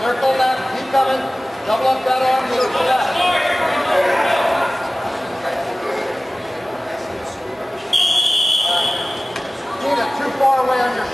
Circle left, keep coming. Double up that arm, look at that.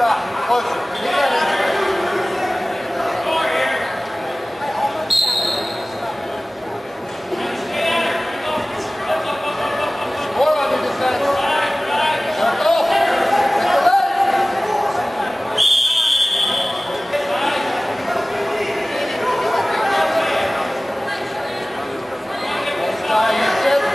し。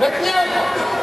Letniego!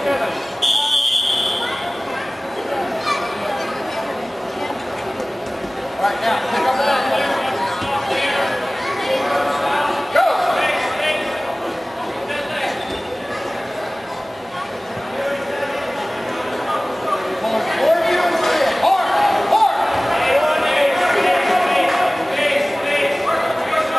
All right, now.